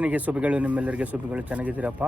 ನನಗೆ ಸುಬಿಗಳು ನಿಮ್ಮೆಲ್ಲರಿಗೆ ಸುಬಿಗಳು ಚೆನ್ನಾಗಿದ್ದೀರಪ್ಪ?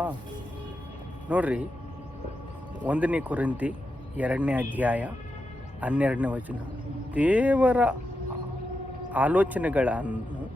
ನೋಡ್ರಿ, ಒಂದನೇ ಕುರಿಂತಿ, ಎರಡನೇ ಅಧ್ಯಾಯ, ಹನ್ನೆರಡನೇ ವಚನ. ದೇವರ ಆಲೋಚನೆಗಳನ್ನು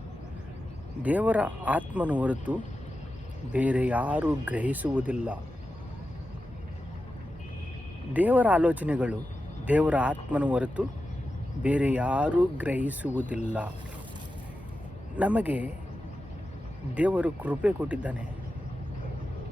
ದೇವರ ಆತ್ಮನ ಹೊರತು ಬೇರೆ ಯಾರೂ ಗ್ರಹಿಸುವುದಿಲ್ಲ. ದೇವರ ಆಲೋಚನೆಗಳು ದೇವರ ಆತ್ಮನ ಹೊರತು ಬೇರೆ ಯಾರೂ ಗ್ರಹಿಸುವುದಿಲ್ಲ. ನಮಗೆ ದೇವರು ಕೃಪೆ ಕೊಟ್ಟಿದ್ದಾನೆ.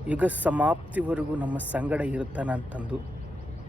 ಯುಗ ಸಮಾಪ್ತಿವರೆಗೂ ನಮ್ಮ ಸಂಗಡ ಇರುತ್ತಾನ ಅಂತಂದು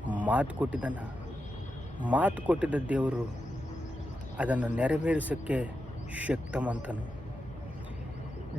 ಮಾತು ಕೊಟ್ಟಿದ್ದಾನ. ಮಾತು ಕೊಟ್ಟಿದ್ದ ದೇವರು ಅದನ್ನು ನೆರವೇರಿಸೋಕ್ಕೆ ಶಕ್ತಮಂತನು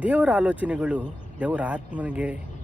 ದೇವರ ಆಲೋಚನೆಗಳು ದೇವರ ಆತ್ಮನಿಗೆ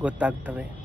ಗೊತ್ತಾಗ್ತವೆ.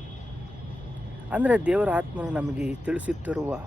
ಅಂದರೆ ದೇವರ ಆತ್ಮನು ನಮಗೆ ತಿಳಿಸುತ್ತಿರುವ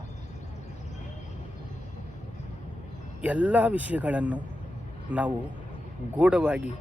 ಎಲ್ಲ ವಿಷಯಗಳನ್ನು ನಾವು ಗೂಢವಾಗಿ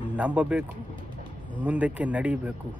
ನಂಬಬೇಕು, ಮುಂದಕ್ಕೆ ನಡೀಬೇಕು.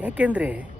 ಯಾಕೆಂದರೆ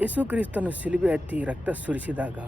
ಯೇಸು ಕ್ರಿಸ್ತನು ಸಿಲುಬೆ ಹತ್ತಿ ರಕ್ತ ಸುರಿಸಿದಾಗ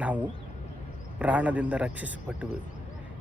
ನಾವು ಪ್ರಾಣದಿಂದ ರಕ್ಷಿಸಲ್ಪಟ್ಟವು.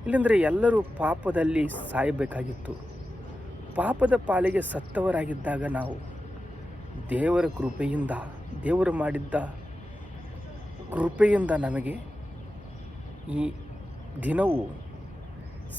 ಇಲ್ಲಂದರೆ ಎಲ್ಲರೂ ಪಾಪದಲ್ಲಿ ಸಾಯಬೇಕಾಗಿತ್ತು. ಪಾಪದ ಪಾಲಿಗೆ ಸತ್ತವರಾಗಿದ್ದಾಗ ನಾವು ದೇವರ ಕೃಪೆಯಿಂದ, ದೇವರು ಮಾಡಿದ್ದ ಕೃಪೆಯಿಂದ ನಮಗೆ ಈ ದಿನವೂ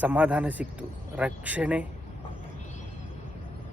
ಸಮಾಧಾನ ಸಿಕ್ತು, ರಕ್ಷಣೆ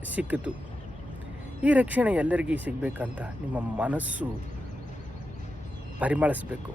ಸಿಕ್ಕಿತು. ಈ ರಕ್ಷಣೆ ಎಲ್ಲರಿಗೂ ಸಿಗಬೇಕಂತ ನಿಮ್ಮ ಮನಸ್ಸು ಪರಿಮಳಿಸಬೇಕು.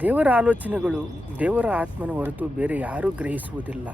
ದೇವರ ಆಲೋಚನೆಗಳು, ದೇವರ ಆತ್ಮನ ಹೊರತು ಬೇರೆ ಯಾರೂ ಗ್ರಹಿಸುವುದಿಲ್ಲ.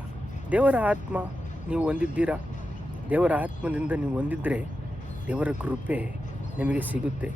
ದೇವರ ಆತ್ಮ ನೀವು ಹೊಂದಿದ್ದೀರಾ? ದೇವರ ಆತ್ಮದಿಂದ ನೀವು ಹೊಂದಿದ್ದರೆ ದೇವರ ಕೃಪೆ ನಿಮಗೆ ಸಿಗುತ್ತೆ.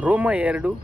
ರೋಮ ಎರಡು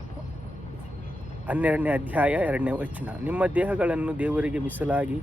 ಹನ್ನೆರಡನೇ ಅಧ್ಯಾಯ ಎರಡನೇ ವಚನ. ನಿಮ್ಮ ದೇಹಗಳನ್ನು ದೇವರಿಗೆ ಮೀಸಲಾಗಿ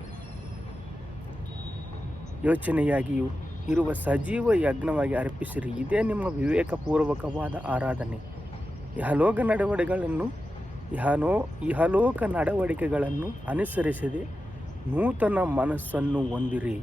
ಯೋಚನೆಯಾಗಿಯೂ ಇರುವ ಸಜೀವ ಯಜ್ಞವಾಗಿ ಅರ್ಪಿಸಿರಿ. ಇದೇ ನಿಮ್ಮ ವಿವೇಕಪೂರ್ವಕವಾದ ಆರಾಧನೆ. ಇಹಲೋಕ ನಡವಳಿಕೆಗಳನ್ನು ಇಹನೋ, ಇಹಲೋಕ ನಡವಳಿಕೆಗಳನ್ನು ಅನುಸರಿಸದೆ ನೂತನ ಮನಸ್ಸನ್ನು ಹೊಂದಿರಿ.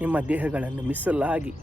ನಿಮ್ಮ ದೇಹಗಳನ್ನು ಮಿಸಲಾಗಿ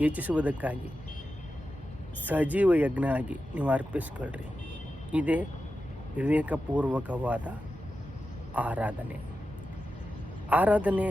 ಯೋಚಿಸುವುದಕ್ಕಾಗಿ ಸಜೀವ ಯಜ್ಞ ಆಗಿ ನೀವು ಅರ್ಪಿಸ್ಕೊಳ್ರಿ ಇದೇ ವಿವೇಕಪೂರ್ವಕವಾದ ಆರಾಧನೆ. ಆರಾಧನೆ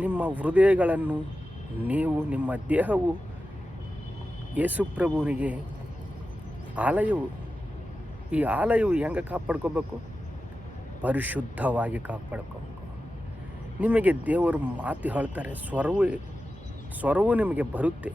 ನಿಮ್ಮ ಹೃದಯಗಳನ್ನು, ನೀವು ನಿಮ್ಮ ದೇಹವು ಯೇಸುಪ್ರಭುವಿನಿಗೆ ಆಲಯವು, ಈ ಆಲಯವು ಹೆಂಗೆ ಕಾಪಾಡ್ಕೋಬೇಕು? ಪರಿಶುದ್ಧವಾಗಿ ಕಾಪಾಡ್ಕೋಬೇಕು. ನಿಮಗೆ ದೇವರು ಮಾತು ಹೇಳ್ತಾರೆ, ಸ್ವರವು ಸ್ವರವು ನಿಮಗೆ ಬರುತ್ತೆ.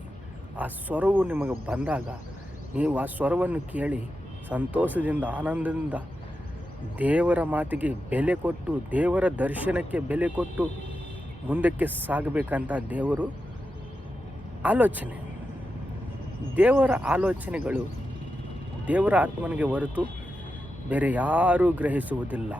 ಆ ಸ್ವರವು ನಿಮಗೆ ಬಂದಾಗ ನೀವು ಆ ಸ್ವರವನ್ನು ಕೇಳಿ ಸಂತೋಷದಿಂದ, ಆನಂದದಿಂದ ದೇವರ ಮಾತಿಗೆ ಬೆಲೆ ಕೊಟ್ಟು, ದೇವರ ದರ್ಶನಕ್ಕೆ ಬೆಲೆ ಕೊಟ್ಟು ಮುಂದಕ್ಕೆ ಸಾಗಬೇಕಂತ ದೇವರು ಆಲೋಚನೆ. ದೇವರ ಆಲೋಚನೆಗಳು ದೇವರ ಆತ್ಮನಿಗೆ ಹೊರತು ಬೇರೆ ಯಾರೂ ಗ್ರಹಿಸುವುದಿಲ್ಲ.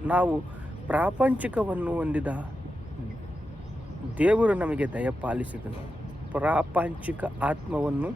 ನಾವು ಪ್ರಾಪಂಚಿಕವನ್ನು ಹೊಂದಿದ ದೇವರು ನಮಗೆ ದಯಪಾಲಿಸಿದನು ಪ್ರಾಪಂಚಿಕ ಆತ್ಮವನ್ನು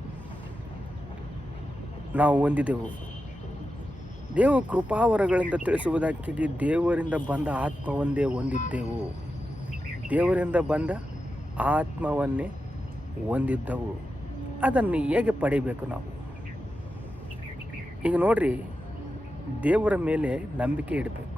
ನಾವು ಹೊಂದಿದೆವು. ದೇವ ಕೃಪಾವರಗಳಿಂದ ತಿಳಿಸುವುದಕ್ಕಾಗಿ ದೇವರಿಂದ ಬಂದ ಆತ್ಮವೊಂದೇ ಹೊಂದಿದ್ದೆವು. ದೇವರಿಂದ ಬಂದ ಆತ್ಮವನ್ನೇ ಹೊಂದಿದ್ದವು. ಅದನ್ನು ಹೇಗೆ ಪಡೆಯಬೇಕು ನಾವು? ಈಗ ನೋಡ್ರಿ, ದೇವರ ಮೇಲೆ ನಂಬಿಕೆ ಇಡಬೇಕು.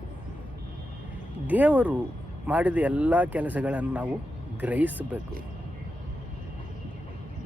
ದೇವರು ಮಾಡಿದ ಎಲ್ಲ ಕೆಲಸಗಳನ್ನು ನಾವು ಗ್ರಹಿಸಬೇಕು.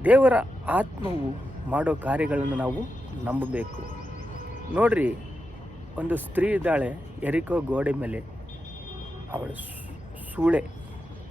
ದೇವರ ಆತ್ಮವು ಮಾಡೋ ಕಾರ್ಯಗಳನ್ನು ನಾವು ನಂಬಬೇಕು. ನೋಡ್ರಿ ಒಂದು ಸ್ತ್ರೀ ಇದ್ದಾಳೆ, ಎರಿಕೋ ಗೋಡೆ ಮೇಲೆ. ಅವಳು ಸೂಳೆ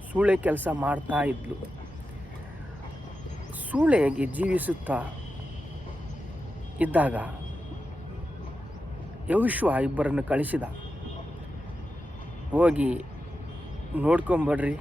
ಸೂಳೆ ಕೆಲಸ ಮಾಡ್ತಾ ಇದ್ಲು. ಸೂಳೆಗೆ ಜೀವಿಸುತ್ತಾ ಇದ್ದಾಗ, ಯಹುಶ್ವ ಇಬ್ಬರನ್ನು ಕಳಿಸಿದ. ಹೋಗಿ ನೋಡ್ಕೊಂಬರ್ರಿ,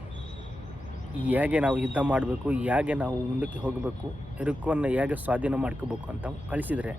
ಹೇಗೆ ನಾವು ಯುದ್ಧ ಮಾಡಬೇಕು, ಹೇಗೆ ನಾವು ಮುಂದಕ್ಕೆ ಹೋಗಬೇಕು ಎರುಕವನ್ನು ಹೇಗೆ ಸ್ವಾಧೀನ ಮಾಡ್ಕೋಬೇಕು ಅಂತ ಕಳಿಸಿದರೆ,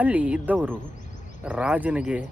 ಅಲ್ಲಿ ಇದ್ದವರು ರಾಜನಿಗೆ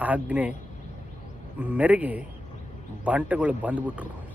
ಆಜ್ಞೆ ಮೇರೆಗೆ ಬಂಟಗಳು ಬಂದುಬಿಟ್ರು.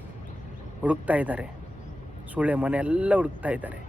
ಹುಡುಕ್ತಾ ಇದ್ದಾರೆ. ಮನೆ ಎಲ್ಲ ಹುಡುಕ್ತಾ ಇದ್ದಾರೆ.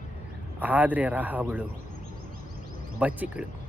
ಆದರೆ ರಾಹಾಬಳು ಬಚ್ಚಿಕಳು.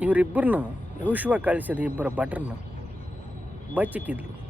ಇವರಿಬ್ಬರನ್ನು ಯಹುಶ್ವ ಕಳಿಸಿದ ಇಬ್ಬರ ಭಟ್ರನ್ನು ಬಚ್ಚಿಕ್ಕಿದ್ಲು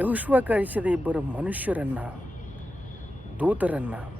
ಯಹುಶ್ವ ಕಳಿಸಿದ ಇಬ್ಬರು ಮನುಷ್ಯರನ್ನು, ದೂತರನ್ನು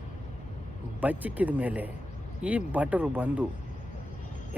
ಬಚ್ಚಿಕ್ಕಿದ ಮೇಲೆ ಈ ಭಟರು ಬಂದು,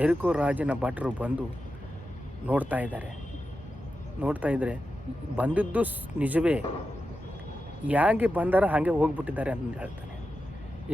ಎರಿಕೋ ರಾಜನ ಭಟರು ಬಂದು ನೋಡ್ತಾ ಇದ್ದಾರೆ. ನೋಡ್ತಾ ಇದ್ದರೆ ಬಂದಿದ್ದು ನಿಜವೇ? ಹೇಗೆ ಬಂದಾರ ಹಾಗೆ ಹೋಗ್ಬಿಟ್ಟಿದ್ದಾರೆ ಅಂತ ಹೇಳ್ತಾನೆ,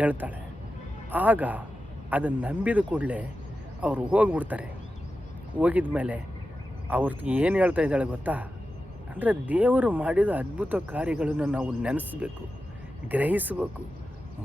ಹೇಳ್ತಾಳೆ. ಆಗ ಅದನ್ನು ನಂಬಿದ ಕೂಡಲೇ ಅವರು ಹೋಗ್ಬಿಡ್ತಾರೆ. ಹೋಗಿದ ಮೇಲೆ ಅವ್ರ ಏನು ಹೇಳ್ತಾ ಇದ್ದಾಳೆ ಗೊತ್ತಾ? ಅಂದರೆ ದೇವರು ಮಾಡಿದ ಅದ್ಭುತ ಕಾರ್ಯಗಳನ್ನು ನಾವು ನೆನೆಸ್ಬೇಕು, ಗ್ರಹಿಸಬೇಕು,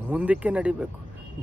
ಮುಂದಕ್ಕೆ ನಡಿಬೇಕು.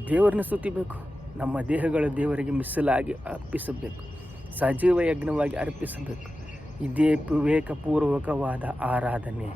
ದೇವರನ್ನ ಸ್ತುತಿಬೇಕು. ನಮ್ಮ ದೇಹಗಳ ದೇವರಿಗೆ ಮಿಸಲಾಗಿ ಅರ್ಪಿಸಬೇಕು. ಸಜೀವ ಯಜ್ಞವಾಗಿ ಅರ್ಪಿಸಬೇಕು. ಇದೇ ವಿವೇಕಪೂರ್ವಕವಾದ ಆರಾಧನೆ.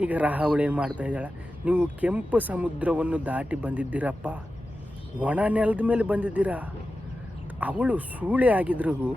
ಈಗ ರಾಹಾವಳಿ ಏನು ಮಾಡ್ತಾ ಇದ್ದಾಳೆ? ನೀವು ಕೆಂಪು ಸಮುದ್ರವನ್ನು ದಾಟಿ ಬಂದಿದ್ದೀರಪ್ಪ. ಒಣ ನೆಲದ ಮೇಲೆ ಬಂದಿದ್ದೀರಾ? ಅವಳು ಸೂಳೆ ಆಗಿದ್ರಿಗೂ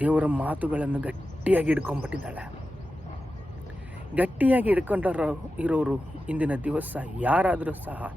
ದೇವರ ಮಾತುಗಳನ್ನು ಗಟ್ಟಿಯಾಗಿ ಹಿಡ್ಕೊಂಡ್ಬಿಟ್ಟಿದ್ದಾಳೆ. ಗಟ್ಟಿಯಾಗಿ ಹಿಡ್ಕೊಂಡ ಇರೋರು ಇಂದಿನ ದಿವಸ ಯಾರಾದರೂ ಸಹ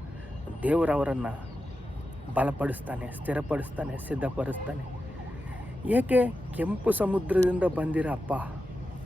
ದೇವರವರನ್ನು ಬಲಪಡಿಸ್ತಾನೆ, ಸ್ಥಿರಪಡಿಸ್ತಾನೆ, ಸಿದ್ಧಪಡಿಸ್ತಾನೆ. ಏಕೆ ಕೆಂಪು ಸಮುದ್ರದಿಂದ ಬಂದಿರಪ್ಪ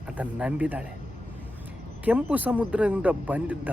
ಅಂತ ನಂಬಿದಾಳೆ. ಕೆಂಪು ಸಮುದ್ರದಿಂದ ಬಂದಿದ್ದ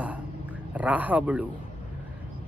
ರಾಹಬಳು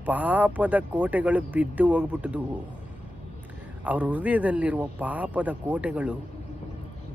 ಪಾಪದ ಕೋಟೆಗಳು ಬಿದ್ದು ಹೋಗ್ಬಿಟ್ಟಿದ್ವು ಅವ್ರ ಹೃದಯದಲ್ಲಿರುವ ಪಾಪದ ಕೋಟೆಗಳು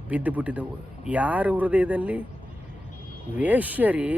ಬಿದ್ದು ಬಿಟ್ಟಿದ್ದವು. ಯಾರ ಹೃದಯದಲ್ಲಿ? ವೇಶ್ಯರಿ,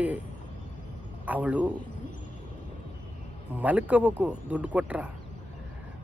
ಅವಳು ಮಲ್ಕೋಬೇಕು, ದುಡ್ಡು ಕೊಟ್ರ.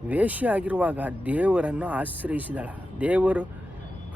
ವೇಶ್ಯ ಆಗಿರುವಾಗ ದೇವರನ್ನು ಆಶ್ರಯಿಸಿದಳ. ದೇವರು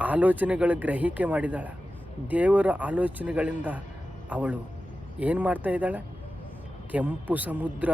ಆಲೋಚನೆಗಳು ಗ್ರಹಿಕೆ ಮಾಡಿದಾಳ. ದೇವರ ಆಲೋಚನೆಗಳಿಂದ ಅವಳು ಏನು ಮಾಡ್ತಾ ಇದ್ದಾಳೆ? ಕೆಂಪು ಸಮುದ್ರ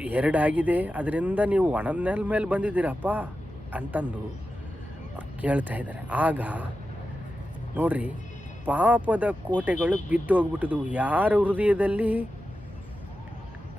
ಎರಡಾಗಿದೆ, ಅದರಿಂದ ನೀವು ಒಣದ ನೆಲ ಮೇಲೆ ಬಂದಿದ್ದೀರಪ್ಪ ಅಂತಂದು ಕೇಳ್ತಾ ಇದ್ದಾರೆ. ಆಗ ನೋಡ್ರಿ, ಪಾಪದ ಕೋಟೆಗಳು ಬಿದ್ದು ಹೋಗ್ಬಿಟ್ಟಿದ್ವು ಯಾರ ಹೃದಯದಲ್ಲಿ?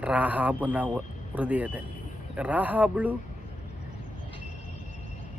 ರಾಹಾಬನ ಹೃದಯದಲ್ಲಿ. ರಾಹಾಬಳು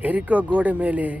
ಎರಿಕೋ ಗೋಡೆ ಮೇಲೆ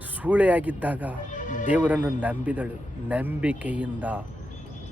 ಸೂಳೆಯಾಗಿದ್ದಾಗ ದೇವರನ್ನು ನಂಬಿದಳು. ನಂಬಿಕೆಯಿಂದ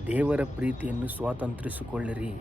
ದೇವರ ಪ್ರೀತಿಯನ್ನು ಸ್ವಾತಂತ್ರಿಸಿಕೊಳ್ಳಿರಿ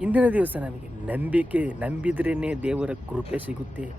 ಇಂದಿನ ದಿವಸ ನಮಗೆ ನಂಬಿಕೆ ನಂಬಿದ್ರೇ ದೇವರ ಕೃಪೆ ಸಿಗುತ್ತೆ.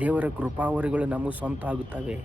ದೇವರ ಕೃಪಾವರಿಗಳು ನಮಗೆ ಸ್ವಂತ ಆಗುತ್ತವೆ.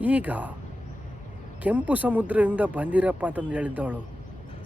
ಈಗ ಕೆಂಪು ಸಮುದ್ರದಿಂದ ಬಂದಿರಪ್ಪ ಅಂತಂದು ಹೇಳಿದ್ದವಳು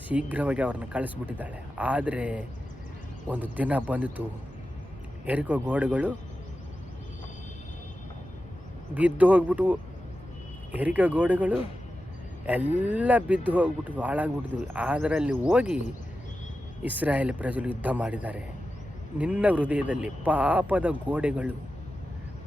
ಶೀಘ್ರವಾಗಿ ಅವ್ರನ್ನ ಕಳಿಸ್ಬಿಟ್ಟಿದ್ದಾಳೆ. ಆದರೆ ಒಂದು ದಿನ ಬಂದಿತು. ಎರಿಕೋ ಗೋಡೆಗಳು ಬಿದ್ದು ಹೋಗ್ಬಿಟ್ಟು ಎರಿಕೋ ಗೋಡೆಗಳು ಎಲ್ಲ ಬಿದ್ದು ಹೋಗ್ಬಿಟ್ಟು ಹಾಳಾಗ್ಬಿಟ್ಟಿದ್ವು ಅದರಲ್ಲಿ ಹೋಗಿ ಇಸ್ರಾಯೇಲ್ ಪ್ರಜಲು ಯುದ್ಧ ಮಾಡಿದ್ದಾರೆ. ನಿನ್ನ ಹೃದಯದಲ್ಲಿ ಪಾಪದ ಗೋಡೆಗಳು,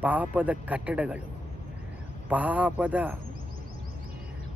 ಪಾಪದ ಕಟ್ಟಡಗಳು, ಪಾಪದ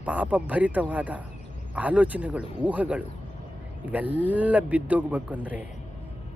ಪಾಪಭರಿತವಾದ ಆಲೋಚನೆಗಳು, ಊಹೆಗಳು ಇವೆಲ್ಲ ಬಿದ್ದೋಗ್ಬೇಕು ಅಂದರೆ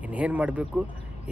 ಇನ್ನೇನು ಮಾಡಬೇಕು?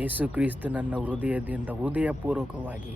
ಯೇಸು ಕ್ರಿಸ್ತು ನನ್ನ ಹೃದಯದಿಂದ ಹೃದಯಪೂರ್ವಕವಾಗಿ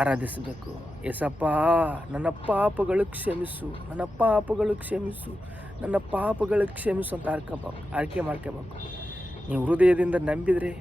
ಆರಾಧಿಸಬೇಕು. ಎಸಪ್ಪ ನನ್ನ ಪಾಪಗಳು ಕ್ಷಮಿಸು, ನನ್ನ ಪಾಪಗಳು ಕ್ಷಮಿಸು, ನನ್ನ ಪಾಪಗಳು ಕ್ಷಮಿಸು ಅಂತ ಆರ್ಕೋಬೇಕು ಆಯ್ಕೆ ಮಾಡ್ಕೋಬೇಕು. ನೀವು ಹೃದಯದಿಂದ ನಂಬಿದರೆ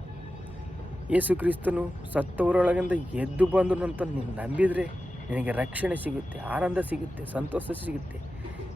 ಯೇಸು ಕ್ರಿಸ್ತನು ಸತ್ತವರೊಳಗಿಂದ ಎದ್ದು ಬಂದರು ಅಂತ ನೀವು ನಂಬಿದರೆ ನಿನಗೆ ರಕ್ಷಣೆ ಸಿಗುತ್ತೆ, ಆನಂದ ಸಿಗುತ್ತೆ, ಸಂತೋಷ ಸಿಗುತ್ತೆ.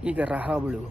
ಈಗ ರಹಾಬಳು,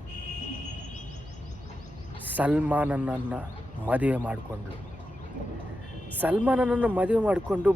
ಸಲ್ಮಾನನನ್ನು ಮದುವೆ ಮಾಡಿಕೊಂಡ್ಳು. ಸಲ್ಮಾನನನ್ನು ಮದುವೆ ಮಾಡಿಕೊಂಡು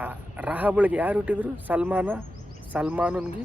ಆ, ರಾಹಾಬಳಿಗೆ ಯಾರು ಹುಟ್ಟಿದ್ರು? ಸಲ್ಮಾನ, ಸಲ್ಮಾನನ್ಗೆ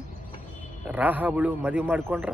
ರಾಹಾಬಳು ಮದುವೆ ಮಾಡಿಕೊಂಡ್ರ.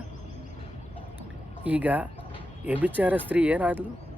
ಈಗ ವ್ಯಭಿಚಾರ ಸ್ತ್ರೀ ಏನಾದಳು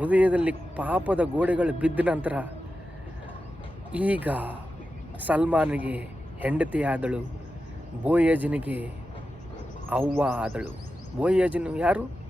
ಹೃದಯದಲ್ಲಿ ಪಾಪದ ಗೋಡೆಗಳು ಬಿದ್ದ ನಂತರ ಈಗ ಸಲ್ಮಾನಿಗೆ ಹೆಂಡತಿ ಆದಳು ಬೋಯಜನಿಗೆ ಅವ್ವ ಆದಳು. ಬೋಯಜನು ಯಾರು?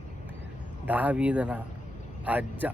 ದಾವೀದನ ಅಜ್ಜ.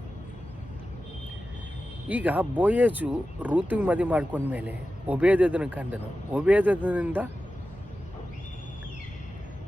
ಈಗ ಬೋಯೇಜು ಋತುವಿಗೆ ಮದುವೆ ಮಾಡ್ಕೊಂಡ್ಮೇಲೆ ಒಬೇದನ ಕಂಡನು. ಒಬೇದನಿಂದ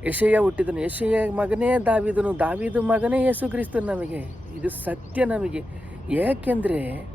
ಯಶಯ್ಯ ಹುಟ್ಟಿದನು. ಯಶಯ್ಯ ಮಗನೇ ದಾವಿದನು. ದಾವಿದ ಮಗನೇ ಯೇಸು ಕ್ರಿಸ್ತು ನಮಗೆ. ಇದು ಸತ್ಯ ನಮಗೆ. ಏಕೆಂದರೆ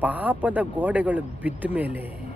ಪಾಪದ ಗೋಡೆಗಳು ಬಿದ್ದ ಮೇಲೆ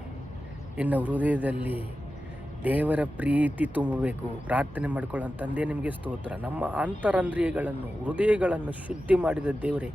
ನಿನ್ನ ಹೃದಯದಲ್ಲಿ ದೇವರ ಪ್ರೀತಿ ತುಂಬಬೇಕು. ಪ್ರಾರ್ಥನೆ ಮಾಡ್ಕೊಳ್ಳೋ ತಂದೆ ನಿಮಗೆ ಸ್ತೋತ್ರ. ನಮ್ಮ ಅಂತರಂದ್ರಿಯಗಳನ್ನು, ಹೃದಯಗಳನ್ನು ಶುದ್ಧಿ ಮಾಡಿದ ದೇವರೇ,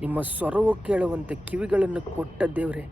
ನಿಮ್ಮ ಸ್ವರವು ಕೇಳುವಂತೆ ಕಿವಿಗಳನ್ನು ಕೊಟ್ಟ ದೇವರೇ,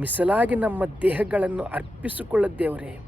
ಮಿಸಲಾಗಿ ನಮ್ಮ ದೇಹಗಳನ್ನು ಅರ್ಪಿಸಿಕೊಳ್ಳ ದೇವರೇ,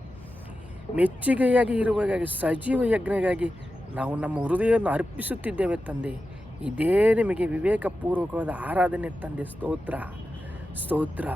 ಮೆಚ್ಚುಗೆಯಾಗಿ ಇರುವಾಗಾಗಿ, ಸಜೀವ ಯಜ್ಞಗಾಗಿ ನಾವು ನಮ್ಮ ಹೃದಯವನ್ನು ಅರ್ಪಿಸುತ್ತಿದ್ದೇವೆ ತಂದೆ. ಇದೇ ನಿಮಗೆ ವಿವೇಕಪೂರ್ವಕವಾದ ಆರಾಧನೆ ತಂದೆ. ಸ್ತೋತ್ರ ಸ್ತೋತ್ರ.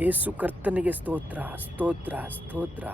ಏಸು ಕರ್ತನಿಗೆ ಸ್ತೋತ್ರ ಸ್ತೋತ್ರ ಸ್ತೋತ್ರ.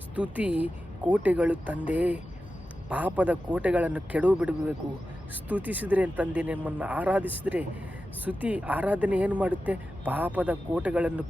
ಸ್ತುತಿ ಕೋಟೆಗಳು ತಂದೆ, ಪಾಪದ ಕೋಟೆಗಳನ್ನು ಕೆಡವು ಬಿಡಬೇಕು ಸ್ತುತಿಸಿದರೆ ತಂದೆ ನಿಮ್ಮನ್ನು ಆರಾಧಿಸಿದರೆ, ಸ್ತುತಿ ಆರಾಧನೆ ಏನು ಮಾಡುತ್ತೆ? ಪಾಪದ ಕೋಟೆಗಳನ್ನು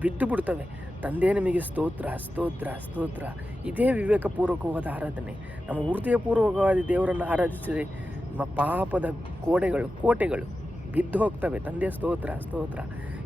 ಬಿದ್ದು ಬಿಡ್ತವೆ ತಂದೆ ನಿಮಗೆ ಸ್ತೋತ್ರ ಸ್ತೋತ್ರ ಸ್ತೋತ್ರ. ಇದೇ ವಿವೇಕಪೂರ್ವಕವಾದ ಆರಾಧನೆ. ನಮ್ಮ ಹೃದಯಪೂರ್ವಕವಾದ ದೇವರನ್ನು ಆರಾಧಿಸಿದರೆ ನಮ್ಮ ಪಾಪದ ಕೋಡೆಗಳು, ಕೋಟೆಗಳು ಬಿದ್ದು ಹೋಗ್ತವೆ. ತಂದೆ ಸ್ತೋತ್ರ ಸ್ತೋತ್ರ.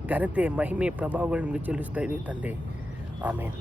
ಘನತೆ ಮಹಿಮೆ ಪ್ರಭಾವಗಳು ನಿಮಗೆ ಚೆಲ್ಲಿಸ್ತಾ ಇದ್ದೀವಿ ತಂದೆ ಆಮೇಲೆ